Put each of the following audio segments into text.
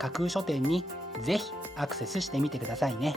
架空書店にぜひアクセスしてみてくださいね。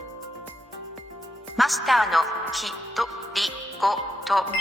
マスターのひとりごと。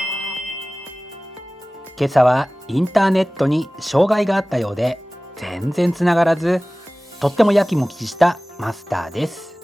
今朝はインターネットに障害があったようで全然つながらずとってもやきもきしたマスターです。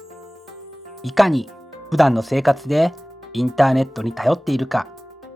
いかに普段の生活でインターネットに頼っているか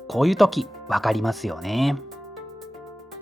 こういう時わかりますよね。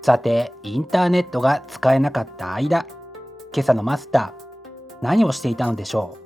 さてインターネットが使えなかった間今朝のマスター何をしていたのでしょ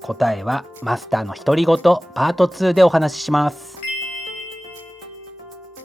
う？答えはマスターの独り言パート2でお話しします。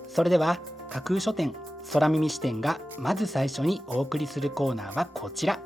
それでは架空書店空耳視点がまず最初にお送りするコーナーはこちら。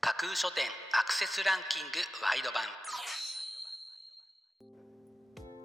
架空書店アクセスランキングワイド版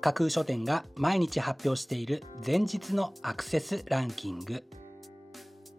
架空書店が毎日発表している前日のアクセスランキング。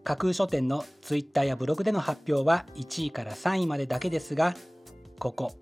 架空書店のツイッターやブログでの発表は1位から3位までだけですがここ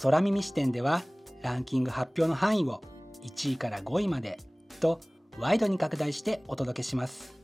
空耳視点ではランキング発表の範囲を1位から5位までとワイドに拡大してお届けします。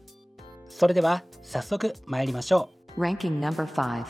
それでは早速参りましょう。Ranking number 5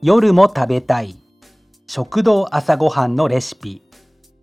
夜も食べたい。食堂朝ごはんのレシピ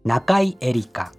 中井エリカ。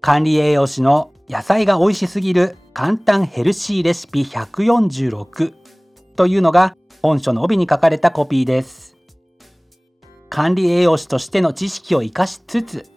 管理栄養士の野菜が美味しすぎる簡単ヘルシーレシピ146というのが本書の帯に書かれたコピーです。管理栄養士としての知識を生かしつつ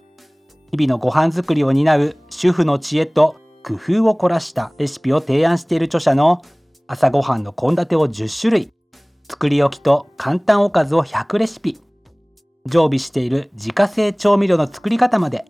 日々のご飯作りを担う主婦の知恵と工夫を凝らしたレシピを提案している著者の朝ごはんの献立を10種類作り置きと簡単おかずを100レシピ常備している自家製調味料の作り方まで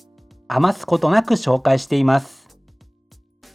余すことなく紹介しています。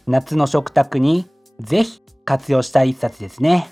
夏の食卓にぜひ活用したい一冊ですね。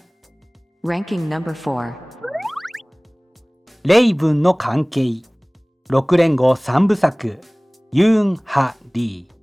Ranking number 4レイブンの関係。6連合3部作。ユーン・ハ・リー。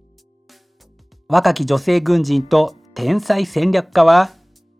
若き女性軍人と天才戦略家は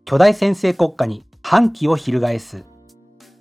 巨大先制国家に反旗を翻す。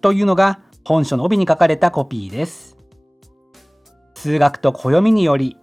というのが本書の帯に書かれたコピーです。数学と暦により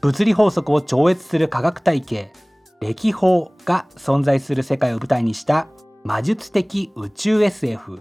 物理法則を超越する科学体系歴法が存在する世界を舞台にした魔術的宇宙 SF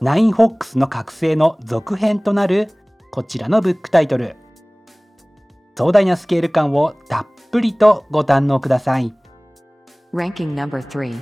ナインホックスの覚醒の続編となるこちらのブックタイトル。壮大なスケール感をたっぷりとご堪能ください。Ranking number 3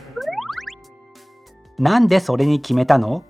なんでそれに決めたの？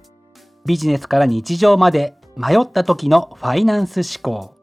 ビジネスから日常まで迷った時のファイナンス思考。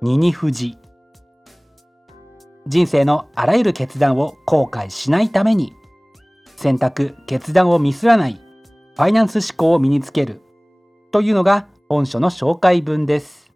ニニフジ人生のあらゆる決断を後悔しないために。選択決断をミスらない。ファイナンス思考を身につける。というのが本書の紹介文です。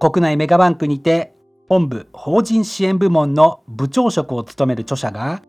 国内メガバンクにて本部法人支援部門の部長職を務める著者が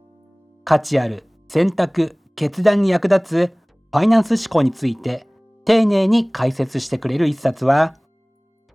価値ある選択決断に役立つァイナンス思考について丁寧に解説してくれる一冊は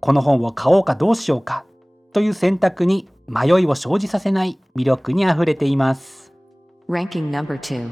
この本を買おうかどうしようかという選択に迷いを生じさせない魅力にあふれています。Ranking number 2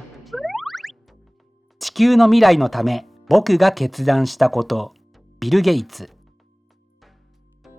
地球の未来のため僕が決断したことビル・ゲイツ。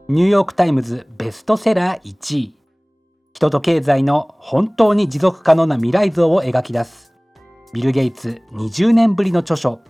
ニューヨーク・タイムズベストセラー1位。人と経済の本当に持続可能な未来像を描き出すビル・ゲイツ20年ぶりの著書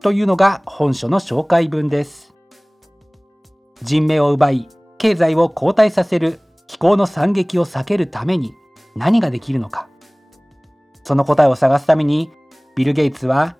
というのが本書の紹介文です。人命を奪い経済を後退させる気候の惨劇を避けるために何ができるのか。その答えを探すためにビル・ゲイツは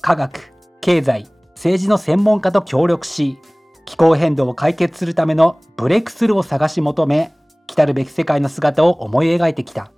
科学経済政治の専門家と協力し気候変動を解決するためのブレイクスルーを探し求め来るべき世界の姿を思い描いてきた。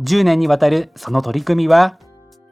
10年にわたるその取り組みは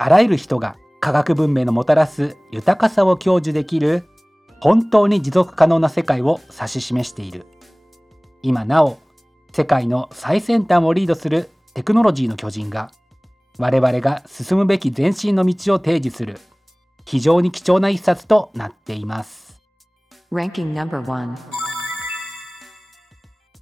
あらゆる人が科学文明のもたらす豊かさを享受できる本当に持続可能な世界を指し示している。今なお世界の最先端をリードするテクノロジーの巨人が我々が進むべき前進の道を提示する非常に貴重な一冊となっています.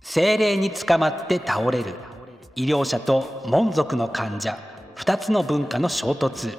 精霊に捕まって倒れる医療者と門族の患者2つの文化の衝突。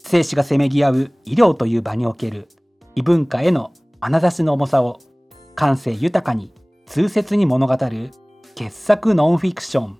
生死がせめぎ合う医療という場における異文化への眼差しの重さを感性豊かに通説に物語る傑作ノンフィクション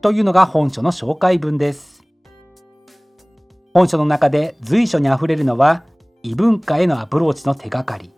というのが本書の紹介文です。本書の中で随所にあふれるのは異文化へのアプローチの手がかり。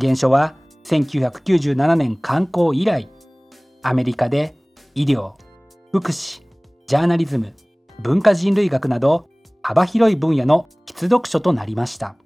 原書は1997年刊行以来アメリカで医療福祉ジャーナリズム文化人類学など幅広い分野の必読書となりました。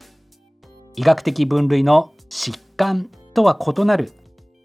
医学的分類の疾患とは異なる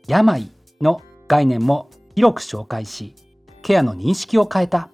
病の概念も広く紹介しケアの認識を変えた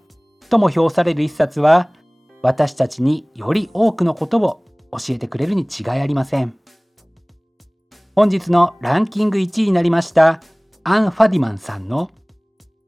とも評される一冊は私たちにより多くのことを教えてくれるに違いありません。本日のランキング1位になりましたアン・ファディマンさんの「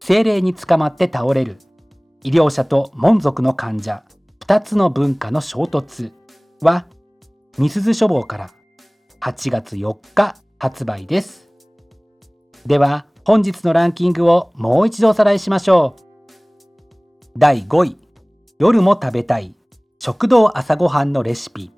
精霊に捕まって倒れる。医療者と門族の患者。2つの文化の衝突」はみすず書房から。8月4日発売です。では本日のランキングをもう一度おさらいしましょう。第5位。夜も食べたい。食堂朝ごはんのレシピ。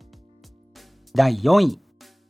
第4位。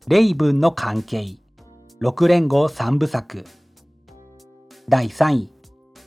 レイブンの関係。6連合3部作。第3位。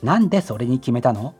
なんでそれに決めたの？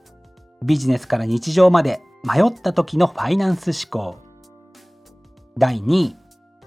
ビジネスから日常まで迷った時のファイナンス思考。第2位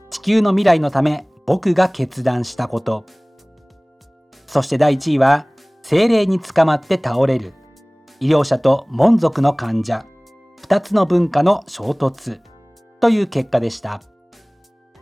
地球の未来のため僕が決断したこと。そして第1位は精霊に捕まって倒れる。医療者と門族の患者。2つの文化の衝突。という結果でした。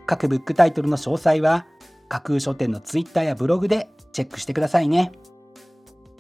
各ブックタイトルの詳細は架空書店のツイッターやブログでチェックしてくださいね。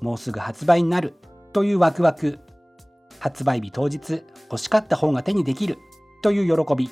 もうすぐ発売になるというワクワク。発売日当日欲しかった本が手にできるという喜び。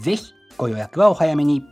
ぜひご予約はお早めに。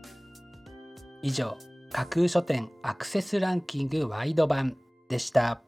以上架空書店アクセスランキングワイド版でした。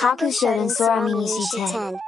架空書店空耳視点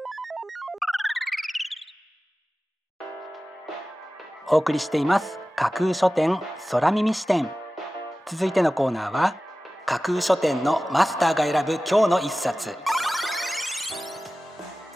お送りしています。架空書店空耳視点続いてのコーナーは架空書店のマスターが選ぶ今日の一冊。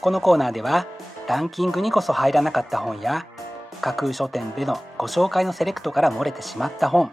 このコーナーではランキングにこそ入らなかった本や架空書店でのご紹介のセレクトから漏れてしまった本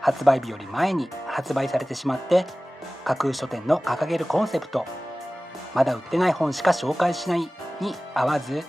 発売日より前に発売されてしまって架空書店の掲げるコンセプトまだ売ってない本しか紹介しないに合わず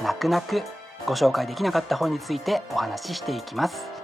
泣く泣くご紹介できなかった本についてお話ししていきます。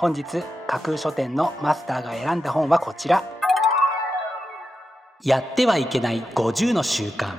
本日架空書店のマスターが選んだ本はこちら。やってはいけない50の習慣。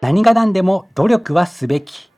何が何でも努力はすべき。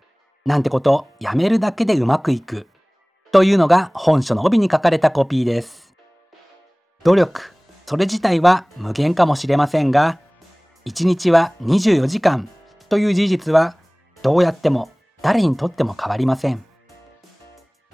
なんてことやめるだけでうまくいく。というのが本書の帯に書かれたコピーです。努力それ自体は無限かもしれませんが1日は24時間。という事実はどうやっても誰にとっても変わりません。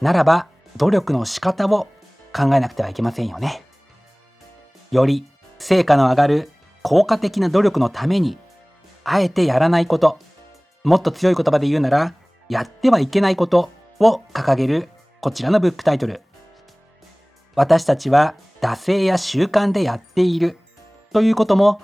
ならば努力の仕方を考えなくてはいけませんよね。より成果の上がる効果的な努力のためにあえてやらないこともっと強い言葉で言うならやってはいけないことを掲げるこちらのブックタイトル。私たちは惰性や習慣でやっているということも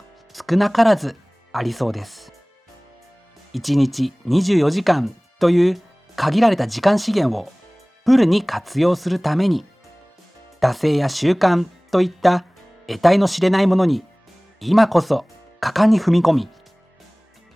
少なからずありそうです。1日24時間という限られた時間資源をフルに活用するために惰性や習慣といった得体の知れないものに今こそ果敢に踏み込み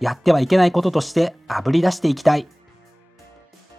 やってはいけないこととしてあぶり出していきたい。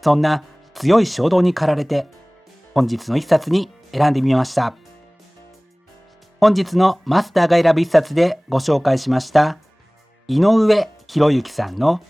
そんな強い衝動に駆られて本日の一冊に選んでみました。本日のマスターが選ぶ一冊でご紹介しました井上博之さんの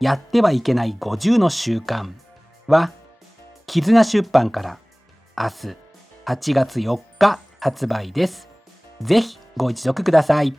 やってはいけない50の習慣は絆出版から明日8月4日発売です。ぜひご一読ください。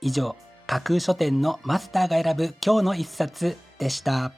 以上架空書店のマスターが選ぶ今日の一冊でした。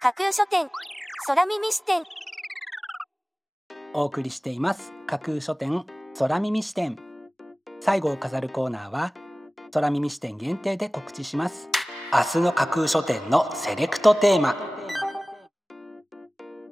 架空書店空耳視点。お送りしています。架空書店空耳視点。最後を飾るコーナーは空耳視点限定で告知します。明日の架空書店のセレクトテーマ。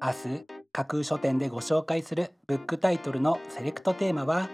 明日架空書店でご紹介するブックタイトルのセレクトテーマは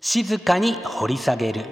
静かに掘り下げる。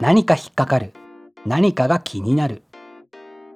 何か引っかかる。何かが気になる。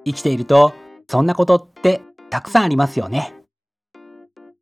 生きているとそんなことってたくさんありますよね。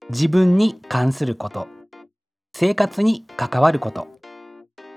自分に関すること。生活に関わること。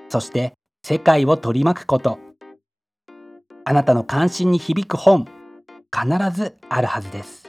そして世界を取り巻くこと。あなたの関心に響く本。必ずあるはずです。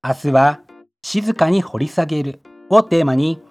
明日は静かに掘り下げる。をテーマに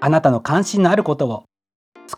あなたの関心のあることを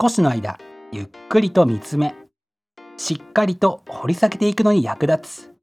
少しの間ゆっくりと見つめしっかりと掘り下げていくのに役立つ。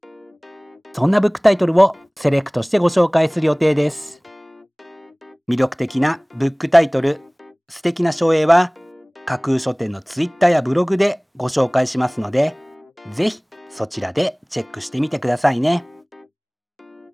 そんなブックタイトルをセレクトしてご紹介する予定です。魅力的なブックタイトル。素敵な書影は架空書店のツイッターやブログでご紹介しますのでぜひそちらでチェックしてみてくださいね。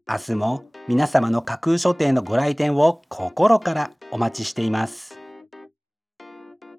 明日も皆様の架空書店のご来店を心からお待ちしています。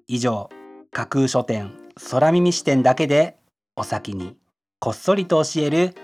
以上架空書店空耳視点だけでお先にこっそりと教える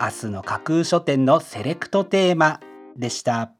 明日の架空書店のセレクトテーマでした。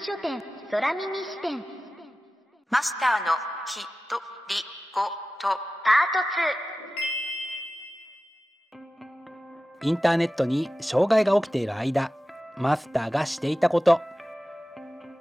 書店空耳視点。マスターのきとりごと。パートインターネットに障害が起きている間マスターがしていたこと。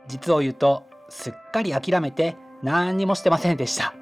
実を言うとすっかり諦めて何にもしてませんでした。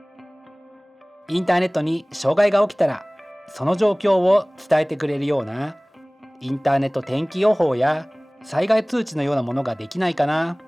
インターネットに障害が起きたらその状況を伝えてくれるようなインターネット天気予報や災害通知のようなものができないかな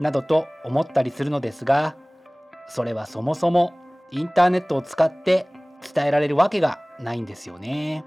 などと思ったりするのですがそれはそもそもインターネットを使って伝えられるわけがないんですよね。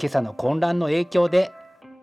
今朝の混乱の影響で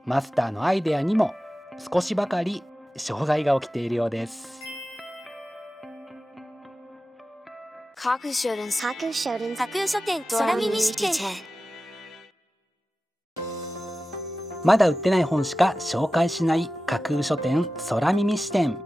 マスターのアイデアにも少しばかり障害が起きているようです。書店架空書店架空書店空耳視点まだ売ってない本しか紹介しない架空書店空耳視点。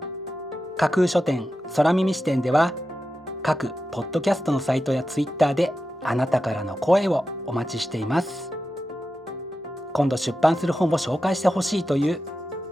架空書店空耳視点では各ポッドキャストのサイトやツイッターであなたからの声をお待ちしています。今度出版する本を紹介してほしいという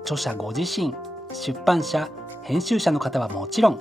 著者ご自身出版社編集者の方はもちろん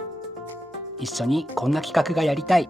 一緒にこんな企画がやりたい。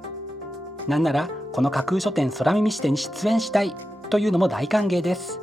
なんならこの架空書店空耳視点に出演したいというのも大歓迎です。